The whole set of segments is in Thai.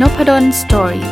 n o p ด d o สตอรี่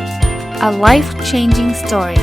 a life changing story ส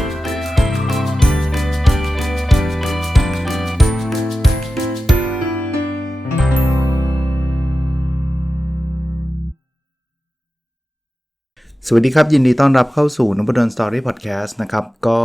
วัสดีครับ ยินดีต้อนรับเข้าสู่นพดลสตอรี่พอดแคสต์นะครับ ก็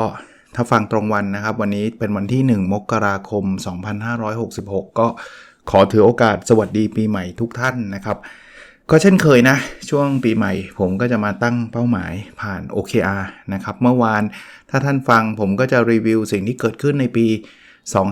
ถ้าฟังตรงวันนะครับ วันนี้เป็นวันที่ 1 มกราคม 2566 ก็ขอถือโอกาสสวัสดีปีใหม่ทุกท่านนะครับ ก็เช่นเคยนะ ช่วงปีใหม่ ผมก็จะมาตั้งเป้าหมายผ่าน OKR นะครับ เมื่อวานถ้าท่านฟังผมก็จะรีวิวสิ่งที่เกิดขึ้นในปี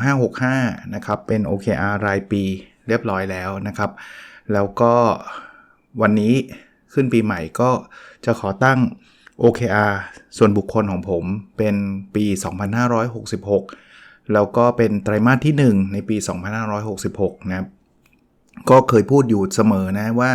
2565 นะครับ เป็น OKR รายปีเรียบร้อยแล้วนะครับ แล้วก็วันนี้ขึ้นปีใหม่ก็จะขอตั้ง OKR ส่วนบุคคลของผมเป็นปี 2566 แล้วก็เป็นไตรมาสที่ 1 ในปี 2566 นะครับก็เคยพูดอยู่เสมอนะว่า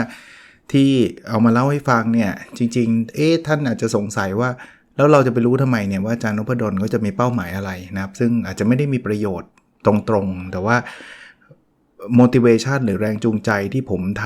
ที่เอามาเล่าให้ฟังเนี่ยจริง ๆ เอ๊ะท่านอาจจะสงสัยว่า แล้วเราจะไปรู้ทำไมเนี่ยว่าอาจารย์นพดลเขาจะมีเป้าหมายอะไรนะครับ ซึ่งอาจจะไม่ได้มีประโยชน์ตรงๆ แต่ว่า motivation หรือแรงจูงใจที่ผมท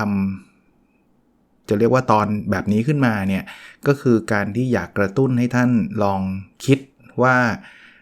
ำจะเรียกว่าตอนแบบนี้ขึ้นมาเนี่ย ก็คือการที่อยากกระตุ้นให้ท่านลองคิดว่า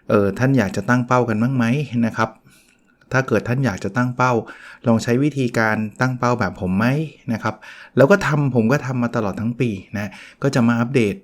เออท่านอยากจะตั้งเป้ากันบ้างไหมนะครับ ถ้าเกิดท่านอยากจะตั้งเป้า ลองใช้วิธีการตั้งเป้าแบบผมไหมนะครับ แล้วก็ทำผมก็ทำมาตลอดทั้งปีนะ ก็จะมาอัปเดต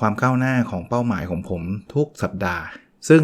ความก้าวหน้าของเป้าหมายของผมทุกสัปดาห์ ซึ่ง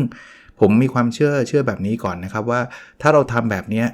ผมมีความเชื่อเชื่อแบบนี้ก่อนนะครับว่าถ้าเราทำแบบนี้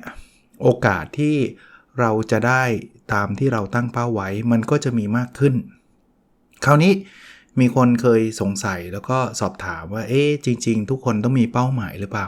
โอกาสที่เราจะได้ตามที่เราตั้งเป้าไว้มันก็จะมีมากขึ้น คราวนี้มีคนเคยสงสัยแล้วก็สอบถามว่าเอ๊ะจริง ๆ ทุกคนต้องมีเป้าหมายหรือเปล่า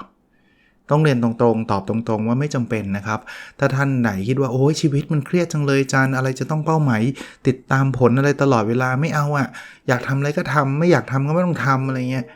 ต้องเรียนตรงๆ ตอบตรงๆ ว่าไม่จำเป็นนะครับ ถ้าท่านไหนคิดว่าโอ้ยชีวิตมันเครียดจังเลยจานอะไรจะต้องเป้าหมายติดตามผลอะไรตลอดเวลาไม่เอาอะ่ะ อยากทำอะไรก็ทำไม่อยากทำก็ไม่ต้องทำอะไรเงี้ย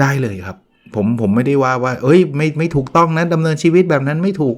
ได้เลยครับ ผมผมไม่ได้ว่าว่า เอ้ยไม่ไม่ถูกต้องนะดำเนินชีวิตแบบนั้นไม่ถูก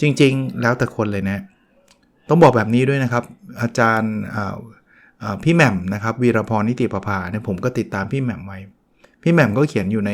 จริง ๆ แล้วแต่คนเลยนะ ต้องบอกแบบนี้ด้วยนะครับ อาจารย์พี่แหม่มนะครับวีรพรนิติประภาเนี่ยผมก็ติดตามพี่แหม่มไว้ พี่แหม่มก็เขียนอยู่ใน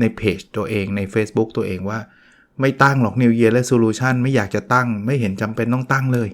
ในเพจตัวเองใน Facebook ตัวเองว่า ไม่ตั้งหรอก New Year Resolution ไม่อยากจะตั้ง ไม่เห็นจำเป็นต้องตั้งเลย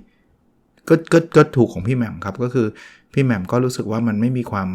ก็ก็ก็ถูกของพี่แหม่มครับก็คือพี่แหม่มก็รู้สึกว่ามันไม่มีความ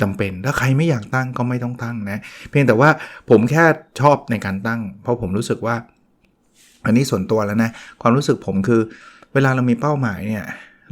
จำเป็น ถ้าใครไม่อยากตั้งก็ไม่ต้องตั้งนะ เพียงแต่ว่าผมแค่ชอบในการตั้ง เพราะผมรู้สึกว่า อันนี้ส่วนตัวแล้วนะ ความรู้สึกผมคือ เวลาเรามีเป้าหมายเนี่ย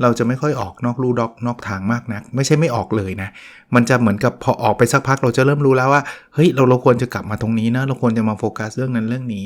เราจะไม่ค่อยออกนอกลู่ดอกนอกทางมากนะัก ไม่ใช่ไม่ออกเลยนะ มันจะเหมือนกับพอออกไปสักพักเราจะเริ่มรู้แล้วว่าเฮ้ยเราเราควรจะกลับมาตรงนี้นะเราควรจะมาโฟกัสเรื่องนั้นเรื่องนี้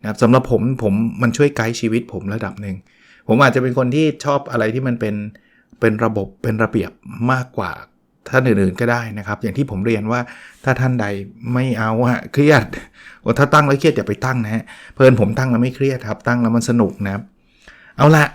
นะครับสำหรับผมผมมันช่วยไกด์ชีวิตผมระดับหนึ่งผมอาจจะเป็นคนที่ชอบอะไรที่มันเป็นเป็นระบบเป็นระเบียบมากกว่าท่านอื่นๆก็ได้นะครับ อย่างที่ผมเรียนว่าถ้าท่านใดไม่เอาอะเครียดโอ้ถ้าตั้งแล้วเครียดอย่าไปตั้งนะฮะเพลินผมตั้งแล้วไม่เครียดครับตั้งแล้วมันสนุกนะครับ เอาละ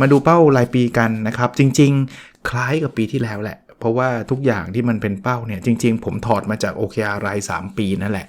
มาดูเป้ารายปีกันนะครับ จริง ๆ คล้ายกับปีที่แล้วแหละ เพราะว่าทุกอย่างที่มันเป็นเป้าเนี่ย จริง ๆ ผมถอดมาจาก OKR ราย 3 ปีนั่นแหละ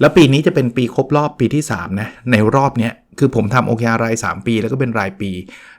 แล้วปีนี้จะเป็นปีครบรอบปีที่ 3 นะ ในรอบเนี้ยคือผมทำ OKR ราย 3 ปี แล้วก็เป็นรายปี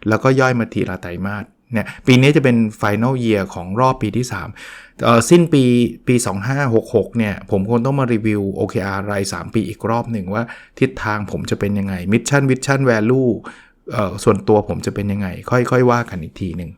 แล้วก็ย่อยมาทีละไตรมาสเนี่ยปีนี้จะเป็น Final Year ของรอบปีที่3เอ่อสิ้นปีปี 2566 เนี่ย ผมคงต้องมารีวิว OKR ราย 3 ปีอีกรอบหนึ่งว่าทิศทางผมจะเป็นยังไง Mission Vision Value ส่วนตัวผมจะเป็นยังไง ค่อยๆว่ากันอีกทีหนึ่ง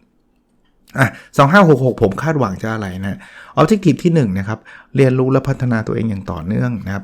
อะสองห้าหกหกผมคาดหวังจะอะไรนะออบเจกตีฟที่1นะครับ เรียนรู้และพัฒนาตัวเองอย่างต่อเนื่องนะครับ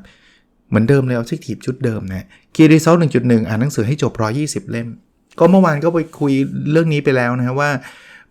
เหมือนเดิมเลยออบเจกตีฟชุดเดิมนะคีรีเซลหนึ่งจุดหนึ่งอ่านหนังสือให้จบ120เล่ม ก็เมื่อวานก็ไปคุยเรื่องนี้ไปแล้วนะว่า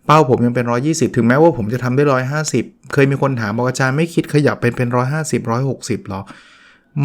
เป้าผมยังเป็น 120 ถึงแม้ว่าผมจะทำได้ 150 เคยมีคนถามบอกอาจารย์ไม่คิดขยับเป็นเป็น 150 160หรอ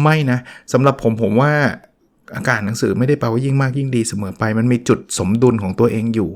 ไม่นะสำหรับผมผมว่า อาการหนังสือไม่ได้แปลว่ายิ่งมากยิ่งดีเสมอไป มันมีจุดสมดุลของตัวเองอยู่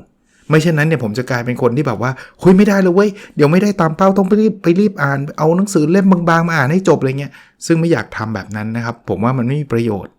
ไม่เช่นนั้นเนี่ยผมจะกลายเป็นคนที่แบบว่าคุยไม่ได้เลยเว้ยเดี๋ยวไม่ได้ตามเป้าต้องไปรีบไปรีบอ่าน เอาหนังสือเล่มบางๆมาอ่านให้จบอะไรเงี้ยซึ่งไม่อยากทำแบบนั้นนะครับ ผมว่ามันไม่มีประโยชน์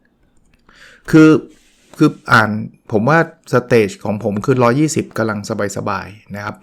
คือคืออ่านผมว่าสเตจของผมคือ 120กำลังสบายๆนะครับ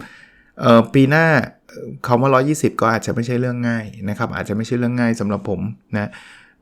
ปีหน้าคำว่า 120 ก็อาจจะไม่ใช่เรื่องง่ายนะครับ อาจจะไม่ใช่เรื่องง่ายสำหรับผมนะ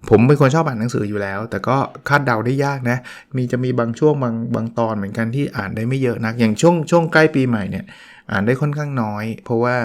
ผมเป็นคนชอบอ่านหนังสืออยู่แล้ว แต่ก็คาดเดาได้ยากนะ มีจะมีบางช่วงบางบางตอนเหมือนกันที่อ่านได้ไม่เยอะนัก อย่างช่วงช่วงใกล้ปีใหม่เนี่ย อ่านได้ค่อนข้างน้อย เพราะว่า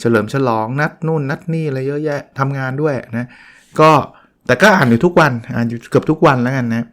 เฉลิมฉลองนัดนู่นนัดนี่อะไรเยอะแยะทำงานด้วยนะ ก็แต่ก็อ่านอยู่ทุกวัน อ่านอยู่เกือบทุกวันแล้วกันนะ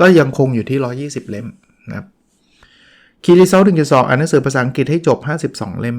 ก็ยังคงอยู่ที่ 120 เล่มนะครับคีรีเซลถึงจะสองอ่านหนังสือภาษาอังกฤษให้จบ 52 เล่ม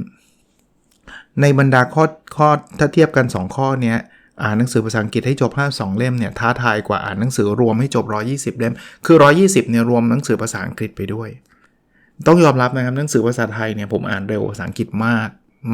ในบรรดาข้อข้อถ้าเทียบกัน 2 ข้อเนี้ย อ่านหนังสือภาษาอังกฤษให้จบ52เล่มเนี่ยท้าทายกว่าอ่านหนังสือรวมให้จบ 120 เล่ม คือ 120เนี่ยรวมหนังสือภาษาอังกฤษไปด้วย ต้องยอมรับนะครับหนังสือภาษาไทยเนี่ยผมอ่านเร็วภาษาอังกฤษมาก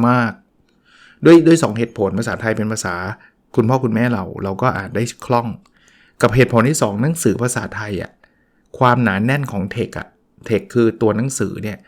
มาก ด้วยด้วยสองเหตุผลภาษาไทยเป็นภาษา คุณพ่อคุณแม่เราเราก็อ่านได้คล่อง กับเหตุผลที่ 2 หนังสือภาษาไทยอะ่ะความหนาแน่นของเทคอะเทคคือตัวหนังสือเนี่ย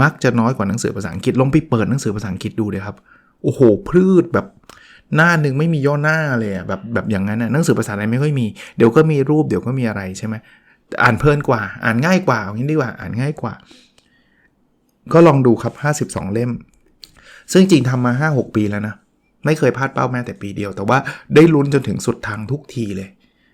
มักจะน้อยกว่าหนังสือภาษาอังกฤษลองไปเปิดหนังสือภาษาอังกฤษดูเลยครับโอ้โหพืชแบบ หน้าหนึ่งไม่มีย่อหน้าเลยแบบแบบอย่างนั้นนะหนังสือภาษาไทยไม่ค่อยมีเดี๋ยวก็มีรูปเดี๋ยวก็มีอะไรใช่ไหมอ่านเพลินกว่า อ่านง่ายกว่าอย่างนี้ดีกว่าอ่านง่ายกว่า ก็ลองดูครับ 52 เล่ม ซึ่งจริงทำมา 5-6 ปีแล้วนะ ไม่เคยพลาดเป้าแม้แต่ปีเดียว แต่ว่าได้ลุ้นจนถึงสุดทางทุกทีเลย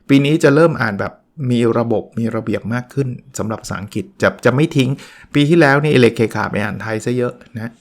ปีนี้จะเริ่มอ่านแบบมีระบบมีระเบียบมากขึ้นสำหรับภาษาอังกฤษจะจะไม่ทิ้ง ปีที่แล้วนี่เอเล็กเคขาไปอ่านไทยซะเยอะนะ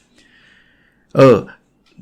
เออ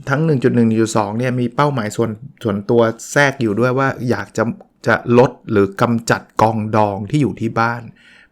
ทั้ง1.1 1.2เนี่ยมีเป้าหมายส่วนส่วนตัวแทรกอยู่ด้วยว่าอยากจะจะลดหรือกำจัดกองดองที่อยู่ที่บ้าน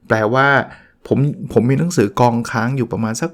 แปลว่าผมผมมีหนังสือกองค้างอยู่ประมาณสัก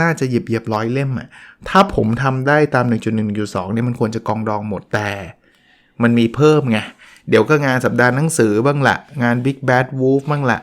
น่าจะเหยียบเยียบร้อยเล่มอะถ้าผมทำได้ตาม1.1 1.2เนี่ยมันควรจะกองดองหมดแต่ มันมีเพิ่มไง เดี๋ยวก็งานสัปดาห์หนังสือบ้างละ งาน Big Bad Wolf บ้างละ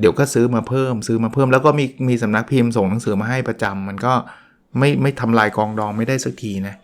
เดี๋ยวก็ซื้อมาเพิ่ม ซื้อมาเพิ่ม แล้วก็มีมีสำนักพิมพ์ส่งหนังสือมาให้ประจำมันก็ ไม่ไม่ทำลายกองดองไม่ได้สักทีนะ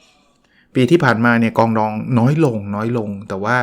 ปีที่ผ่านมาเนี่ยกองดองน้อยลงน้อยลง แต่ว่า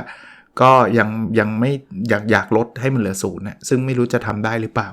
ก็ยังยังไม่อยากอยากลดให้มันเหลือศูนย์นะซึ่งไม่รู้จะทำได้หรือเปล่า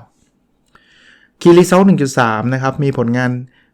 คีรีเซล1.3นะครับ มีผลงาน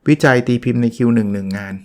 วิจัยตีพิมพ์ใน Q1 1งาน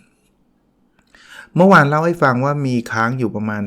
เมื่อวานเล่าให้ฟังว่ามีค้างอยู่ประมาณ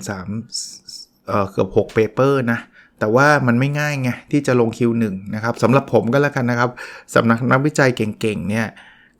3 เอ่อเกือบ6 paper นะ แต่ว่ามันไม่ง่ายไงที่จะลง Q1 นะครับสำหรับผมก็แล้วกันนะครับสำนักนักวิจัยเก่งๆเนี่ย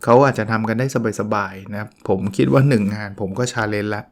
เขาอาจจะทำกันได้สบายๆนะผมคิดว่า 1 งานผมก็ชาเลนจ์ละ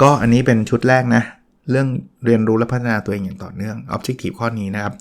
ก็อันนี้เป็นชุดแรกนะ เรื่องเรียนรู้และพัฒนาตัวเองอย่างต่อเนื่อง Objective ข้อนี้นะครับ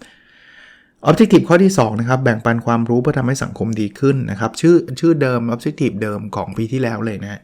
Objective ข้อที่2นะครับแบ่งปันความรู้เพื่อทำให้สังคมดีขึ้นนะครับ ชื่อชื่อเดิม Objective เดิมของปีที่แล้วเลยนะ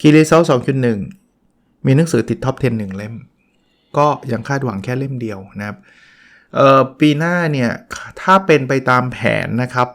Key Result 2.1 มีหนังสือติดท็อป 10 1 เล่ม ก็ยังคาดหวังแค่เล่มเดียวนะครับปีหน้าเนี่ย ถ้าเป็นไปตามแผนนะครับ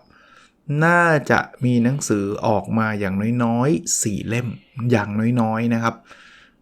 น่าจะมีหนังสือออกมาอย่างน้อยๆ4เล่มอย่างน้อยๆนะครับ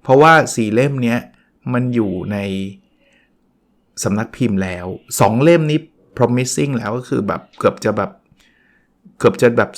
เพราะว่า 4 เล่มเนี้ยมันอยู่ในสำนักพิมพ์แล้ว 2 เล่มนี้ promising แล้วก็คือแบบเกือบจะแบบเกือบจะแบบ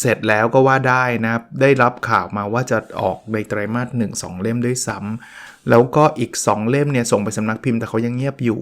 เสร็จแล้วก็ว่าได้นะครับ ได้รับข่าวมาว่าจะออกในไตรมาสหนึ่งสองเล่มด้วยซ้ำแล้วก็อีก 2 เล่มเนี่ยส่งไปสำนักพิมพ์แต่เขายังเงียบอยู่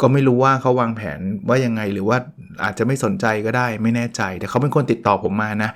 ก็ไม่รู้ว่าเขาวางแผนว่ายังไงหรือว่าอาจจะไม่สนใจก็ได้ไม่แน่ใจ แต่เขาเป็นคนติดต่อผมมานะ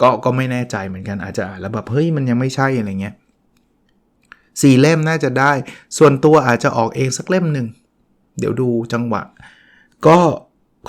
ก็ก็ไม่แน่ใจเหมือนกันอาจจะแล้วแบบเฮ้ยมันยังไม่ใช่อะไรเงี้ยสี่เล่มน่าจะได้ ส่วนตัวอาจจะออกเองสักเล่มหนึ่งเดี๋ยวดูจังหวะ ก็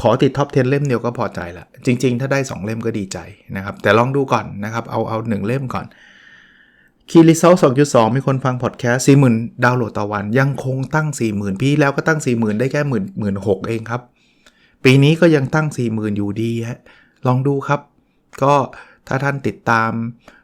ขอติดท็อป 10 เล่มเดียวก็พอใจละจริง ๆ ถ้าได้ 2 เล่มก็ดีใจนะครับ แต่ลองดูก่อนนะครับ เอาเอา1เล่มก่อน คีรีเซล2.2มีคนฟังพอดแคสต์40,000ดาวน์โหลดต่อวัน ยังคงตั้ง40,000พี่แล้วก็ตั้ง40,000ได้แค่หมื่นหมื่นหกเองครับ ปีนี้ก็ยังตั้ง40,000อยู่ดีฮะลองดูครับ ก็ถ้าท่านติดตาม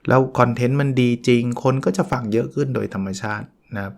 แล้วคอนเทนต์มันดีจริง คนก็จะฟังเยอะขึ้นโดยธรรมชาตินะครับ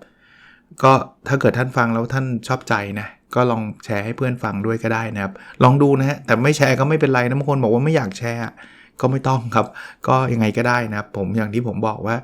ก็ถ้าเกิดท่านฟังแล้วท่านชอบใจนะ ก็ลองแชร์ให้เพื่อนฟังด้วยก็ได้นะครับ ลองดูนะฮะแต่ไม่แชร์ก็ไม่เป็นไรนะบางคนบอกว่าไม่อยากแชร์ ก็ไม่ต้องครับ ก็ยังไงก็ได้นะครับ ผมอย่างที่ผมบอกว่า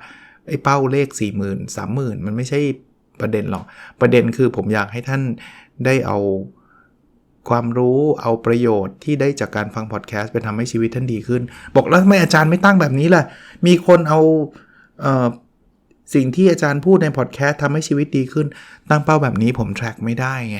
ไอ้เป้าเลข 4 0 0 0 0 3 0,000 มันไม่ใช่ประเด็นหรอก ประเด็นคือผมอยากให้ท่านได้เอาความรู้เอาประโยชน์ที่ได้จากการฟังพอดแคสต์ไปทำให้ชีวิตท่านดีขึ้น บอกแล้วทำไมอาจารย์ไม่ตั้งแบบนี้ล่ะ มีคนเอาเออสิ่งที่อาจารย์พูดในพอดแคสต์ทำให้ชีวิตดีขึ้น ตั้งเป้าแบบนี้ผมแทร็กไม่ได้ไง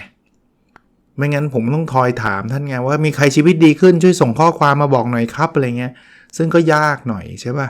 ไม่งั้นผมต้องทอยถามท่านไงว่ามีใครชีวิตดีขึ้นช่วยส่งข้อความมาบอกหน่อยครับอะไรเงี้ยซึ่งก็ยากหน่อยใช่ป่ะ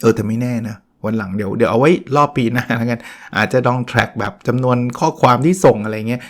เออแต่ไม่แน่นะ วันหลังเดี๋ยวเดี๋ยวเอาไว้รอบปีหน้าแล้วกันอาจจะลองแทร็กแบบจำนวนข้อความที่ส่งอะไรเงี้ย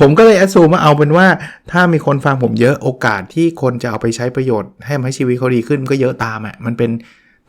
ผมก็เลยแอดซูมาเอาเป็นว่า ถ้ามีคนฟังผมเยอะโอกาสที่คนจะเอาไปใช้ประโยชน์ ให้ทำให้ชีวิตเขาดีขึ้นก็เยอะตามอะ่ะมันเป็น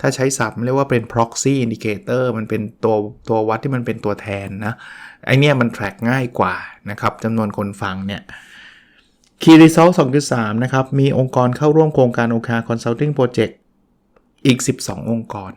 ถ้าใช้ศัพท์เรียกว่าเป็น proxy indicator มันเป็นตัวตัววัดที่มันเป็นตัวแทนนะไอเนี้ยมัน track ง่ายกว่านะครับจำนวนคนฟังเนี่ย Key Result 2.3 นะครับ มีองค์กรเข้าร่วมโครงการ OK Consulting Project อีก 12 องค์กร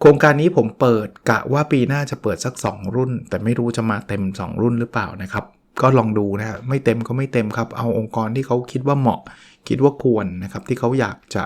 โครงการนี้ผมเปิดกะว่าปีหน้าจะเปิดสัก 2 รุ่น แต่ไม่รู้จะมาเต็ม 2 รุ่นหรือเปล่านะครับ ก็ลองดูนะ ไม่เต็มก็ไม่เต็มครับ เอาองค์กรที่เขาคิดว่าเหมาะ คิดว่าควรนะครับ ที่เขาอยากจะ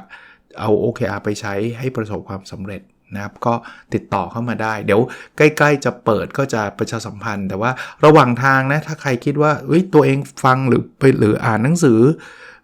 เอา OKR ไปใช้ให้ประสบความสำเร็จนะครับ ก็ติดต่อเข้ามาได้ เดี๋ยวใกล้ๆจะเปิดก็จะประชาสัมพันธ์ แต่ว่าระหว่างทางนะ ถ้าใครคิดว่าเอ้ยตัวเองฟังหรือไปหรืออ่านหนังสือ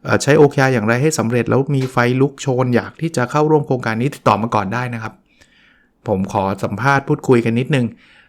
เอ่อใช้ OKR อย่างไรให้สำเร็จ แล้วมีไฟลุกโชนอยากที่จะเข้าร่วมโครงการนี้ติดต่อมาก่อนได้นะครับ ผมขอสัมภาษณ์พูดคุยกันนิดนึง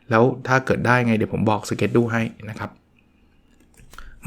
แล้วถ้าเกิดได้ไงเดี๋ยวผมบอกสเก็ตดูให้นะครับ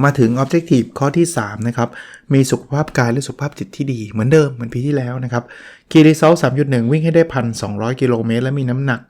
มาถึง Objective ข้อที่ 3 นะครับ มีสุขภาพกายและสุขภาพจิตที่ดีเหมือนเดิมเหมือนปีที่แล้วนะครับ Key Result 3.1วิ่งให้ได้1,200กิโลเมตรและมีน้ำหนัก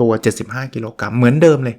ตัว 75 กิโลกรัมเหมือนเดิมเลย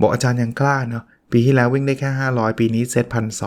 บอกอาจารย์ยังกล้าเนาะปีที่แล้ววิ่งได้แค่ 500 ปีนี้เซตพันส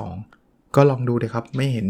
ก็ลองดูเลยครับไม่เห็น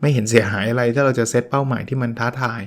ไม่เห็นเสียหายอะไรถ้าเราจะเซตเป้าหมายที่มันท้าทาย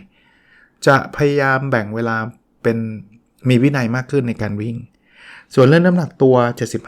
จะพยายามแบ่งเวลา เป็นมีวินัยมากขึ้นในการวิ่ง ส่วนเรื่องน้ำหนักตัว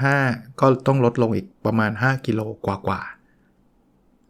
75 ก็ต้องลดลงอีกประมาณ 5 กิโลกว่ากว่า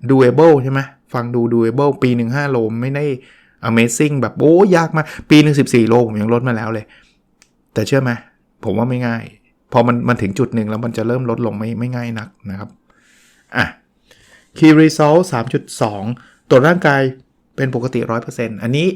doable ใช่ไหมฟังดู doable ปีหนึ่ง5โลไม่ได้ amazing แบบโอ้ยากมาก ปีหนึ่ง14 โลผมยังลดมาแล้วเลย แต่เชื่อไหมผมว่าไม่ง่าย พอมันมันถึงจุดหนึ่งแล้วมันจะเริ่มลดลงไม่ไม่ง่ายนักนะครับ อะ Key Result 3.2 ตรวจร่างกายเป็นปกติ 100%อันนี้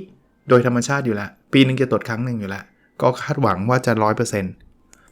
โดยธรรมชาติอยู่แล้ว ปีหนึ่งจะตรวจครั้งหนึ่งอยู่แล้ว ก็คาดหวังว่าจะ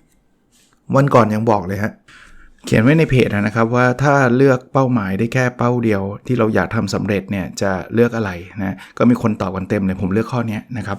100%วันก่อนยังบอกเลยฮะ เขียนไว้ในเพจนะครับว่าถ้าเลือกเป้าหมายได้แค่เป้าเดียว ที่เราอยากทำสำเร็จเนี่ยจะเลือกอะไรนะก็มีคนตอบกันเต็มเลยผมเลือกข้อนี้นะครับ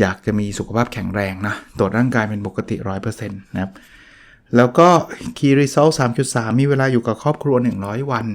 อยากจะมีสุขภาพแข็งแรงนะตรวจร่างกายเป็นปกติ 100%นะครับแล้วก็ Key Result 3.3 มีเวลาอยู่กับครอบครัว 100 วัน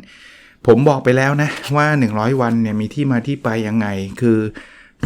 ผมบอกไปแล้วนะว่า 100 วันเนี่ยมีที่มาที่ไปยังไง คือ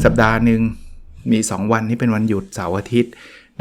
สัปดาห์หนึ่งมี 2 วันที่เป็นวันหยุดเสาร์อาทิตย์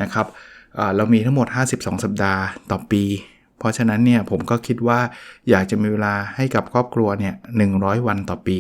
นะครับเรามีทั้งหมด 52 สัปดาห์ต่อปี เพราะฉะนั้นเนี่ยผมก็คิดว่าอยากจะมีเวลาให้กับครอบครัวเนี่ย100 วันต่อปี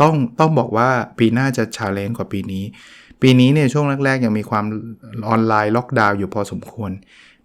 ต้องต้องบอกว่าปีหน้าจะชาเลนจ์กว่าปีนี้ ปีนี้เนี่ยช่วงแรกๆ ยังมีความออนไลน์ล็อกดาวน์อยู่พอสมควร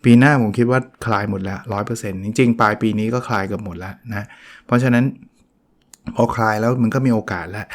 ปีหน้าผมคิดว่าคลายหมดแล้ว100%จริงๆ ปลายปีนี้ก็คลายเกือบหมดแล้วนะ เพราะฉะนั้นพอคลายแล้วมันก็มีโอกาสแล้ว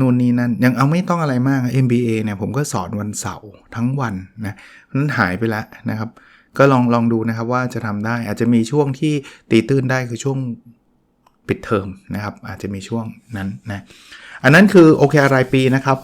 นู่นนี่นั่นยังเอาไม่ต้องอะไรมาก MBA เนี่ยผมก็สอนวันเสาร์ทั้งวันนะนั้นหายไปแล้วนะครับ ก็ลองลองดูนะครับว่าจะทำได้อาจจะมีช่วงที่ตีตื้นได้คือช่วงปิดเทอมนะครับ อาจจะมีช่วงนั้นนะอันนั้นคือโอเครายปีนะครับ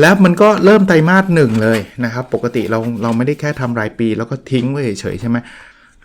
แล้วมันก็เริ่มไตรมาสหนึ่งเลยนะครับ ปกติเราเราไม่ได้แค่ทำรายปี แล้วก็ทิ้งไว้เฉยใช่ไหม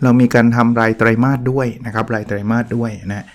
เรามีการทำรายไตรมาสด้วยนะครับ รายไตรมาสด้วยนะ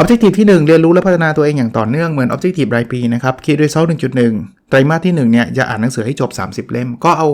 Objective ที่ 1 เรียนรู้และพัฒนาตัวเองอย่างต่อเนื่องเหมือน Objective รายปีนะครับ Key Result 1.1ไตรมาสที่1เนี่ยจะอ่านหนังสือให้จบ 30 เล่ม ก็เอา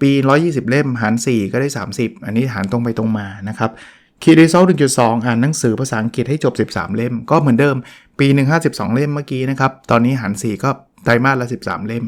ปี 120 เล่ม หาร 4 ก็ได้ 30 อันนี้หารตรงไปตรงมานะครับ Key Result 1.2อ่านหนังสือภาษาอังกฤษให้จบ 13 เล่ม ก็เหมือนเดิม ปี1 52เล่มเมื่อกี้นะครับ ตอนนี้หาร 4 ก็ไตรมาสละ 13 เล่ม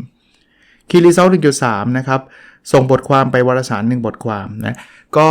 Key Result 1.3นะครับ ส่งบทความไปวารสาร1บทความนะ ก็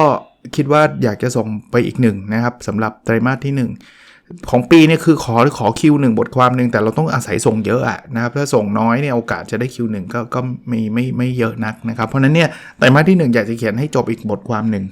คิดว่าอยากจะส่งไปอีกหนึ่งนะครับสำหรับไตรมาสที่ 1 ของปีเนี่ยคือขอขอคิวหนึ่งบทความหนึ่งแต่เราต้องอาศัยส่งเยอะอะนะครับถ้าส่งน้อยเนี่ยโอกาสจะได้คิวหนึ่งก็ก็ไม่ไม่ไม่เยอะนักนะครับ เพราะนั้นเนี่ยไตรมาสที่ 1 อยากจะเขียนให้จบอีกบทความหนึ่ง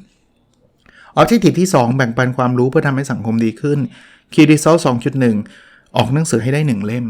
ออบเจกตีที่ 2 แบ่งปันความรู้เพื่อทำให้สังคมดีขึ้น Key Result 2.1ออกหนังสือให้ได้ 1 เล่ม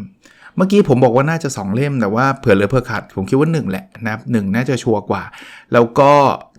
เมื่อกี้ผมบอกว่าน่าจะ 2 เล่มแต่ว่าเผื่อเหลือเผื่อขาดผมคิดว่า 1 แหละนะครับหน่าจะชัวร์กว่า แล้วก็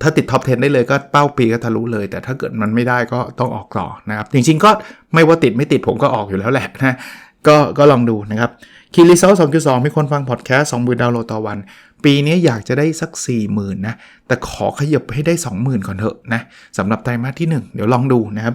ถ้าติดท็อป 10 ได้เลยก็เป้าปีก็ทะลุเลย แต่ถ้าเกิดมันไม่ได้ก็ต้องออกต่อนะครับ จริง ๆ ก็ไม่ว่าติดไม่ติดผมก็ออกอยู่แล้วแหละนะก็ก็ลองดูนะครับ Key Result 2.2มีคนฟังพอดแคสต์20,000ดาวน์โหลดต่อวัน ปีนี้อยากจะได้สัก 40,000นะแต่ขอขยับให้ได้ 20,000ก่อนเถอะนะสำหรับไตรมาสที่ 1 เดี๋ยวลองดูนะครับ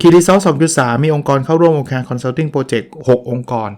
Key Result 2.3มีองค์กรเข้าร่วมโครงการ Consulting Project 6องค์กร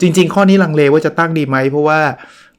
จริง ๆ ข้อนี้ลังเลว่าจะตั้งดีไหม เพราะว่า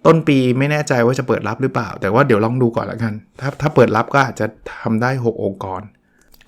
ต้นปีไม่แน่ใจว่าจะเปิดรับหรือเปล่า แต่ว่าเดี๋ยวลองดูก่อนละกัน ถ้าถ้าเปิดรับก็อาจจะทำได้ 6 องค์กร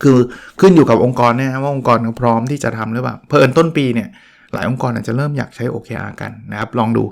คือขึ้นอยู่กับองค์กรนี่ยว่าองค์กรเขาพร้อมที่จะทำหรือเปล่าเพอเอิญต้นปีเนี่ยหลายองค์กรอาจจะเริ่มอยากใช้ OKR กันนะครับ ลองดู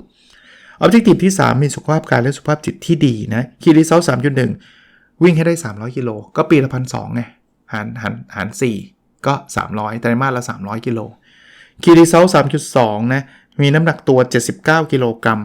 Objective ที่ 3 มีสุขภาพกายและสุขภาพจิตที่ดีนะ Key Result 3.1วิ่งให้ได้ 300 กิโล ก็ปีละพันสองไงหารหารหาร 4 ก็ 300ไตรมาสละ 300 กิโล Key Result 3.2นะ มีน้ำหนักตัว 79 กิโลกรัม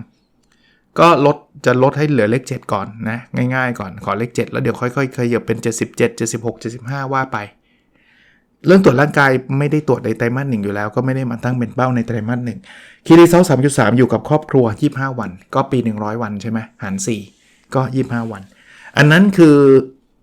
ก็ลดจะลดให้เหลือเลข 7 ก่อนนะ ง่ายๆก่อนขอเลข 7 แล้วเดี๋ยวค่อยๆขยับเป็น 77 76 75 ว่าไป เรื่องตรวจร่างกายไม่ได้ตรวจในไตรมาสหนึ่งอยู่แล้ว ก็ไม่ได้มาตั้งเป็นเป้าในไตรมาสหนึ่งคีรีเซลสามจุดสามอยู่กับครอบครัว 25 วัน ก็ปี 100 วันใช่ไหมหาร 4 ก็ 25 วัน อันนั้นคือ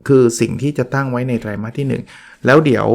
คือสิ่งที่จะตั้งไว้ในไตรมาสที่ 1 แล้วเดี๋ยว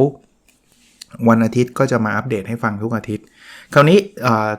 วันอาทิตย์ก็จะมาอัปเดตให้ฟังทุกอาทิตย์ คราวนี้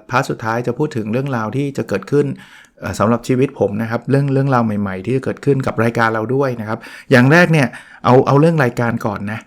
พาร์ทสุดท้ายจะพูดถึงเรื่องราวที่จะเกิดขึ้นสำหรับชีวิตผมนะครับ เรื่องเรื่องราวใหม่ ๆ ที่จะเกิดขึ้นกับรายการเราด้วยนะครับ อย่างแรกเนี่ยเอาเอาเรื่องรายการก่อนนะ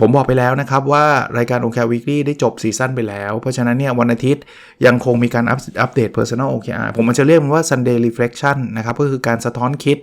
ผมบอกไปแล้วนะครับว่ารายการ OK Weekly ได้จบซีซั่นไปแล้ว เพราะฉะนั้นเนี่ยวันอาทิตย์ยังคงมีการอัปเดต Personal OKR ผมมันจะเรียกมันว่า Sunday Reflection นะครับก็คือการสะท้อนคิด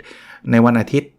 ในวันอาทิตย์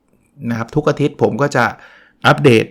นะครับทุกอาทิตย์ผมก็จะอัปเดต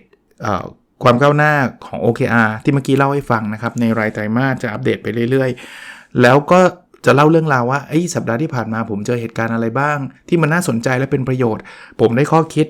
ความก้าวหน้าของ OKR ที่เมื่อกี้เล่าให้ฟังนะครับ ในรายไตรมาสจะอัปเดตไปเรื่อยๆ แล้วก็จะเล่าเรื่องราวว่าไอ้สัปดาห์ที่ผ่านมาผมเจอเหตุการณ์อะไรบ้าง ที่มันน่าสนใจและเป็นประโยชน์ ผมได้ข้อคิด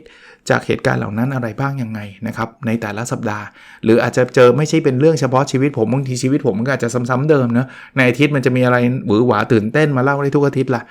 จากเหตุการณ์เหล่านั้นอะไรบ้างยังไงนะครับในแต่ละสัปดาห์ หรืออาจจะเจอไม่ใช่เป็นเรื่องเฉพาะชีวิตผมบางทีชีวิตผมมันก็อาจจะซ้ำๆเดิมเนอะในอาทิตย์มันจะมีอะไรหวือหวาตื่นเต้นมาเล่าได้ทุกอาทิตย์ล่ะ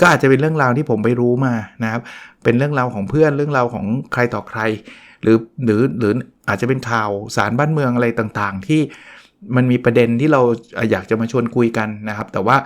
ก็อาจจะเป็นเรื่องราวที่ผมไปรู้มานะครับเป็นเรื่องราวของเพื่อนเรื่องราวของใครต่อใคร หรือหรือหรืออาจจะเป็นข่าวสารบ้านเมืองอะไรต่างๆ ที่มันมีประเด็นที่เราอยากจะมาชวนคุยกันนะครับ แต่ว่า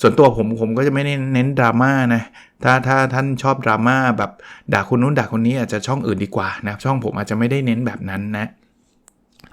ส่วนตัวผมผมก็จะไม่เน้นดราม่านะถ้าถ้าท่านชอบดราม่าแบบด่าคนนู้นด่าคนนี้อาจจะช่องอื่นดีกว่านะครับ ช่องผมอาจจะไม่ได้เน้นแบบนั้นนะ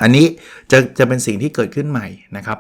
อันนี้จะจะเป็นสิ่งที่เกิดขึ้นใหม่นะครับ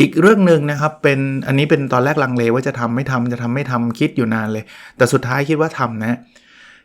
อีกเรื่องหนึ่งนะครับเป็นอันนี้เป็นตอนแรกลังเลว่าจะทำไม่ทำจะทำไม่ทำคิดอยู่นานเลย แต่สุดท้ายคิดว่าทำนะ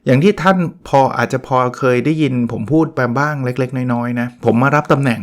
อย่างที่ท่านพออาจจะพอเคยได้ยินผมพูดไปบ้างเล็ก ๆ น้อยๆนะ ผมมารับตำแหน่ง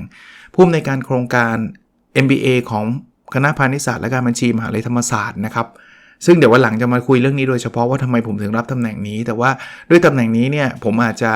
ผู้อำนวยการโครงการ MBA ของคณะพาณิชยศาสตร์และการบัญชีมหาลัยธรรมศาสตร์นะครับซึ่งเดี๋ยววันหลังจะมาคุยเรื่องนี้โดยเฉพาะว่าทำไมผมถึงรับตำแหน่งนี้ แต่ว่าด้วยตำแหน่งนี้เนี่ยผมอาจจะ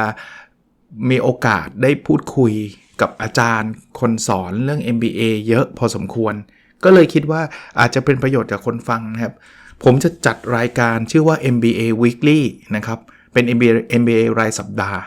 มีโอกาสได้พูดคุยกับอาจารย์ คนสอนเรื่อง MBA เยอะพอสมควร ก็เลยคิดว่าอาจจะเป็นประโยชน์กับคนฟังนะครับ ผมจะจัดรายการชื่อว่า MBA Weekly นะครับ เป็น MBA, MBA รายสัปดาห์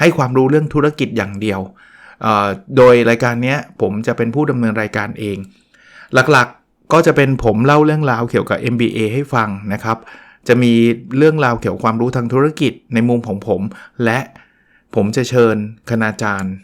ให้ความรู้เรื่องธุรกิจอย่างเดียว โดยรายการนี้ผมจะเป็นผู้ดำเนินรายการเอง หลักๆก็จะเป็นผมเล่าเรื่องราวเกี่ยวกับ MBA ให้ฟังนะครับ จะมีเรื่องราวเกี่ยวกับความรู้ทางธุรกิจในมุมของผม และผมจะเชิญคณาจารย์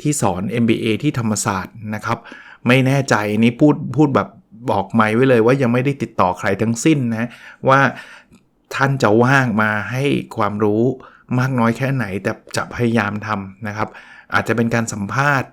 ที่สอน MBA ที่ธรรมศาสตร์นะครับ ไม่แน่ใจนี้พูดพูดแบบบอกไม่ไว้เลยว่ายังไม่ได้ติดต่อใครทั้งสิ้นนะว่า ท่านจะว่างมาให้ความรู้มากน้อยแค่ไหน แต่จะพยายามทำนะครับ อาจจะเป็นการสัมภาษณ์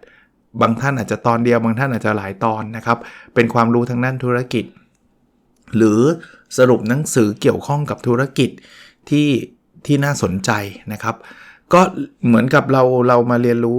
บางท่านอาจจะตอนเดียว บางท่านอาจจะหลายตอนนะครับ เป็นความรู้ทางด้านธุรกิจ หรือสรุปหนังสือเกี่ยวข้องกับธุรกิจที่ที่น่าสนใจนะครับ ก็เหมือนกับเราเรามาเรียนรู้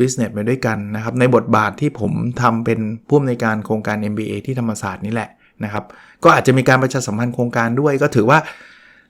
business ไปด้วยกันนะครับ ในบทบาทที่ผมทำเป็นผู้อำนวยการโครงการ MBA ที่ธรรมศาสตร์นี่แหละนะครับ ก็อาจจะมีการประชาสัมพันธ์โครงการด้วยก็ถือว่า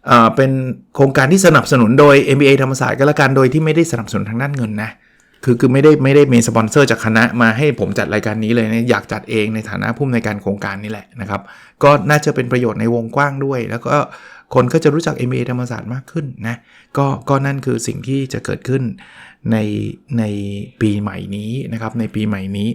เอ่อเป็นโครงการที่สนับสนุนโดย MBA ธรรมศาสตร์ก็แล้วกันโดยที่ไม่ได้สนับสนุนทางด้านเงินนะคือคือไม่ได้ไม่ได้มีสปอนเซอร์จากคณะมาให้ผมจัดรายการนี้เลยนะอยากจัดเองในฐานะผู้อำนวยการโครงการนี่แหละนะครับ ก็น่าจะเป็นประโยชน์ในวงกว้างด้วย แล้วก็คนก็จะรู้จัก MBA ธรรมศาสตร์มากขึ้นนะก็ก็นั่นคือสิ่งที่จะเกิดขึ้นในในปีใหม่นี้นะครับในปีใหม่นี้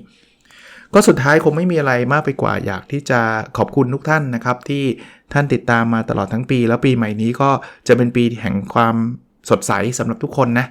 ก็สุดท้ายคงไม่มีอะไรมากไปกว่าอยากที่จะขอบคุณทุกท่านนะครับ ที่ท่านติดตามมาตลอดทั้งปี แล้วปีใหม่นี้ก็จะเป็นปีแห่งความสดใสสำหรับทุกคนนะ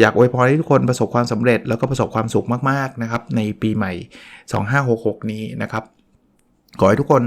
อยากอวยพรให้ทุกคนประสบความสำเร็จ แล้วก็ประสบความสุขมากๆนะครับในปีใหม่ 2566 นี้นะครับขอให้ทุกคน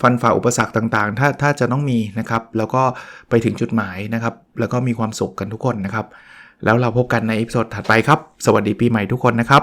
ฟันฝ่าอุปสรรคต่างๆ ถ้าถ้าจะต้องมีนะครับ แล้วก็ไปถึงจุดหมายนะครับ แล้วก็มีความสุขกันทุกคนนะครับ แล้วเราพบกันในอีพิโซดถัดไปครับ สวัสดีปีใหม่ทุกคนนะครับ